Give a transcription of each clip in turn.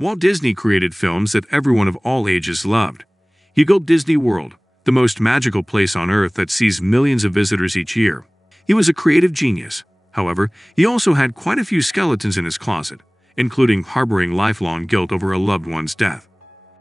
Walt Disney created films that everyone of all ages loved. He built Disney World, the most magical place on earth that sees millions of visitors each year. He was a creative genius. However, he also had quite a few skeletons in his closet, including harboring lifelong guilt over a loved one's death.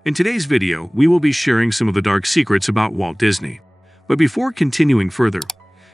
In today's video, we will be sharing some of the dark secrets about Walt Disney. But before continuing further,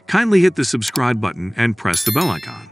kindly hit the subscribe button and press the bell icon,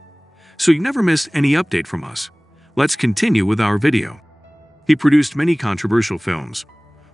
so you never miss any update from us. Let's continue with our video. He produced many controversial films.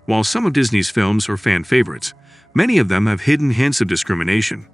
While some of Disney's films are fan favorites, many of them have hidden hints of discrimination.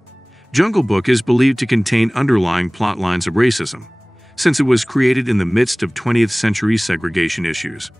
Jungle Book is believed to contain underlying plot lines of racism, since it was created in the midst of 20th century segregation issues.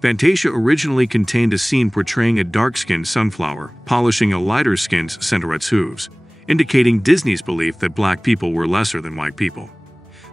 Fantasia originally contained a scene portraying a dark-skinned sunflower polishing a lighter-skinned Cinderella's hooves, indicating Disney's belief that black people were lesser than white people.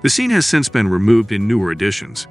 The scene has since been removed in newer editions,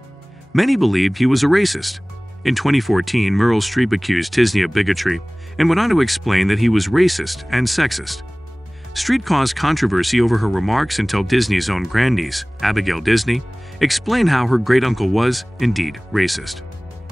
Many believed he was a racist. In 2014, Meryl Streep accused Disney of bigotry and went on to explain that he was racist and sexist. Streep caused controversy over her remarks until Disney's own grandniece, Abigail Disney, explained how her great-uncle was, indeed, racist.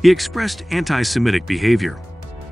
He expressed anti-Semitic behavior.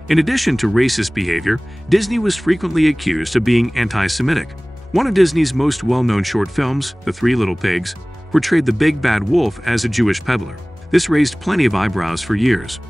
In addition to racist behavior, Disney was frequently accused of being anti-Semitic. One of Disney's most well-known short films, The Three Little Pigs, portrayed the big bad wolf as a Jewish peddler. This raised plenty of eyebrows for years.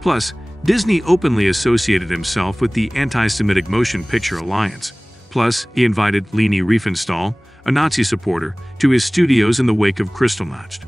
Plus, Disney openly associated himself with the anti-Semitic Motion Picture Alliance. Plus, he invited Leni Riefenstahl, a Nazi supporter, to his studios in the wake of Kristallnacht.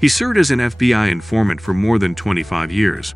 He served as an FBI informant for more than 25 years.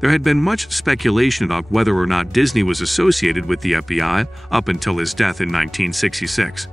There had been much speculation about whether or not Disney was associated with the FBI up until his death in 1966.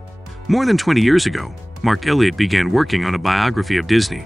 More than 20 years ago, Marc Eliot began working on a biography of Disney,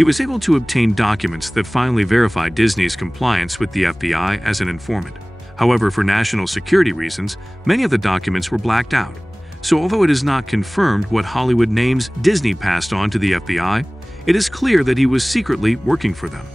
he was able to obtain documents that finally verified Disney's compliance with the FBI as an informant. However, for national security reasons, many of the documents were blacked out. So although it is not confirmed what Hollywood names Disney passed on to the FBI, it is clear that he was secretly working for them.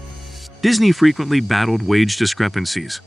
Disney frequently battled wage discrepancies.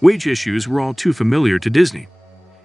Wage issues were all too familiar to Disney.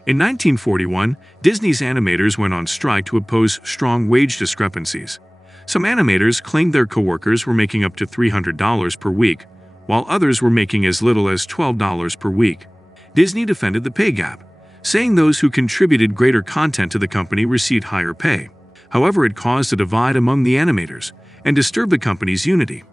In 1941, Disney's animators went on strike to oppose strong wage discrepancies. Some animators claimed their coworkers were making up to $300 per week, while others were making as little as $12 per week. Disney defended the pay gap, saying those who contributed greater content to the company received higher pay. However, it caused a divide among the animators and disturbed the company's unity.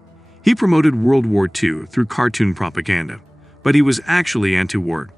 He promoted World War II through cartoon propaganda, but he was actually anti-war.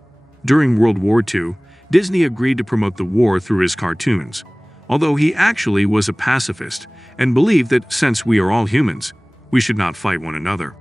During World War II, Disney agreed to promote the war through his cartoons, although he actually was a pacifist and believed that since we are all humans, we should not fight one another.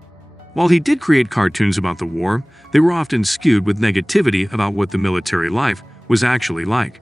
While he did create cartoons about the war, they were often skewed with negativity about what the military life was actually like.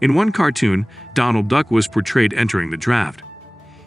In one cartoon, Donald Duck was portrayed entering the draft.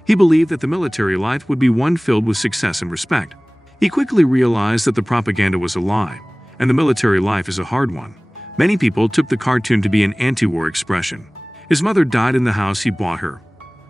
He believed that the military life would be one filled with success and respect. He quickly realized that the propaganda was a lie, and the military life is a hard one. Many people took the cartoon to be an anti-war expression. His mother died in the house he bought her,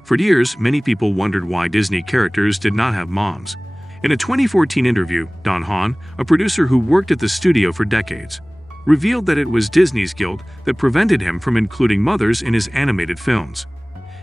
for years, many people wondered why Disney characters did not have moms. In a 2014 interview, Don Hahn, a producer who worked at the studio for decades, revealed that it was Disney's guilt that prevented him from including mothers in his animated films.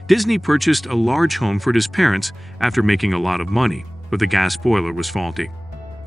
Disney purchased a large home for his parents after making a lot of money, but the gas boiler was faulty.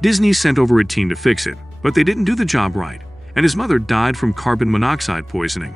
Disney sent over a team to fix it, but they didn't do the job right, and his mother died from carbon monoxide poisoning.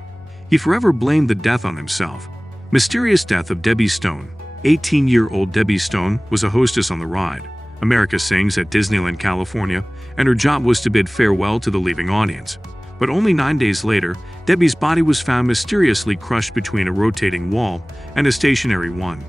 He forever blamed the death on himself, Mysterious Death of Debbie Stone 18-year-old Debbie Stone was a hostess on the ride. America Sings at Disneyland, California, and her job was to bid farewell to the leaving audience. But only nine days later, Debbie's body was found mysteriously crushed between a rotating wall and a stationary one.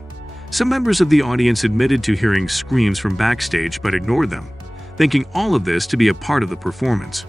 Some members of the audience admitted to hearing screams from backstage but ignored them, thinking all of this to be a part of the performance.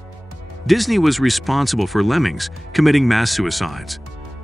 Disney was responsible for Lemmings committing mass suicides,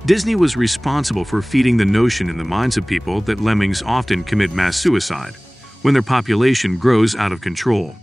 Disney was responsible for feeding the notion in the minds of people that lemmings often commit mass suicide when their population grows out of control.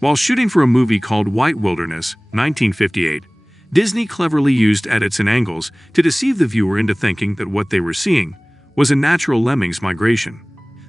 While shooting for a movie called White Wilderness, 1958, Disney cleverly used edits and angles to deceive the viewer into thinking that what they were seeing was a natural lemmings migration.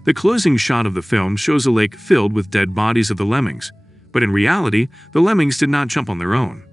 The closing shot of the film shows a lake filled with dead bodies of the lemmings, but in reality, the lemmings did not jump on their own.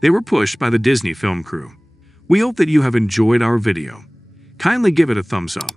They were pushed by the Disney film crew. We hope that you have enjoyed our video. Kindly give it a thumbs up,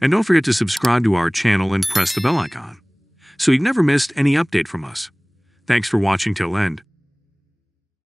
and don't forget to subscribe to our channel and press the bell icon, so you've never missed any update from us. Thanks for watching till end.